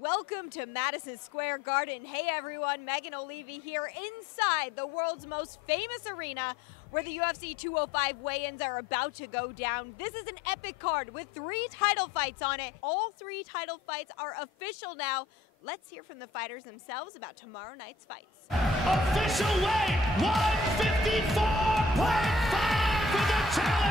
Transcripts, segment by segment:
Welcome to Madison Square Garden. Hey everyone, Megan Olivi here inside the world's most famous arena where the UFC 205 weigh-ins are about to go down. This is an epic card with three title fights on it. All three title fights are official now. Let's hear from the fighters themselves about tomorrow night's fights. Official weight 154.5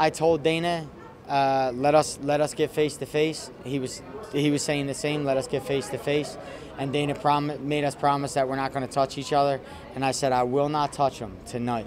I told Dana, uh, let us let us get face to face. He was he was saying the same. Let us get face to face. And Dana prom- made us promise that we're not going to touch each other. And I said I will not touch him tonight,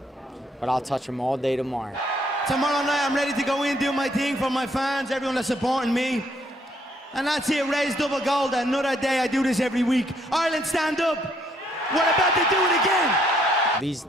but I'll touch him all day tomorrow. Tomorrow night, I'm ready to go in, do my thing for my fans, everyone that's supporting me. And that's it, raise double gold. Another day, I do this every week. Ireland, stand up. We're about to do it again. These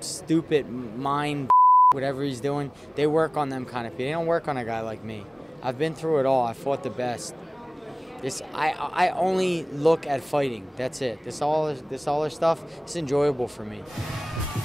stupid mind, whatever he's doing, they work on them kind of people. They don't work on a guy like me. I've been through it all. I fought the best. This I I only look at fighting. That's it. This all this all this stuff. It's enjoyable for me.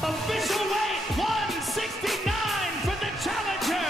Official weight 169 for the challenger.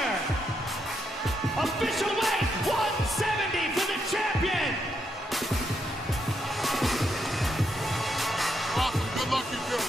Official weight 170 for the champion. Awesome. Good luck, you two.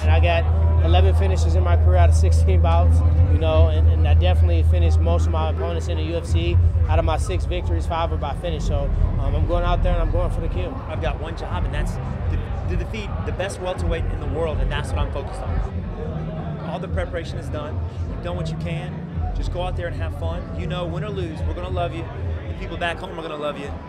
And I got 11 finishes in my career out of 16 bouts, you know, and, and I definitely finished most of my opponents in the UFC. Out of my six victories, five are by finish. So um, I'm going out there and I'm going for the kill. I've got one job, and that's to, to defeat the best welterweight in the world, and that's what I'm focused on. All the preparation is done. You've done what you can. Just go out there and have fun. You know, win or lose, we're gonna love you. The people back home are gonna love you.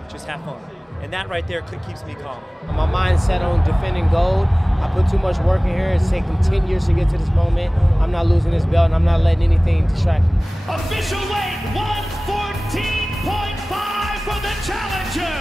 Just have fun, and that right there keeps me calm. My mind set on defending gold. I put too much work in here. It's taken 10 years to get to this moment. I'm not losing this belt, and I'm not letting anything distract me. Official weight 114.5 for the challenger.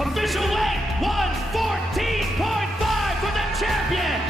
Official weight 114.5 for the champion.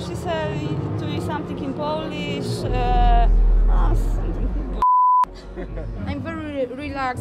She said to me something in Polish. Uh, ah, something. I'm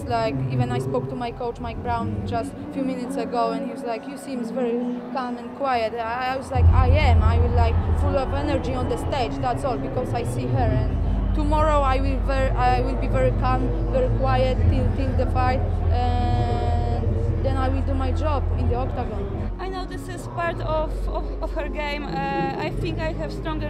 Like even I spoke to my coach Mike Brown just a few minutes ago, and he was like, "You seems very calm and quiet." I, I was like, "I am. I will like full of energy on the stage. That's all because I see her." And tomorrow I will very, I will be very calm, very quiet till till the fight, and then I will do my job in the octagon. I know this is part of, of, of her game. Uh, I think I have stronger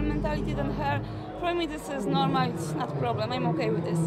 mentality than her. For me, this is normal. It's not a problem. I'm okay with this.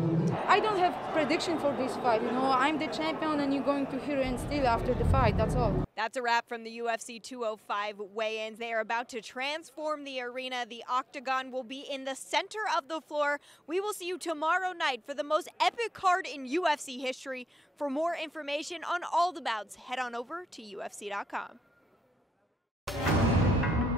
I don't have prediction for this fight. You know, I'm the champion, and you're going to hear it still after the fight. That's all. That's a wrap from the UFC 205 weigh-ins. They are about to transform the arena. The octagon will be in the center of the floor. We will see you tomorrow night for the most epic card in UFC history. For more information on all the bouts, head on over to UFC.com.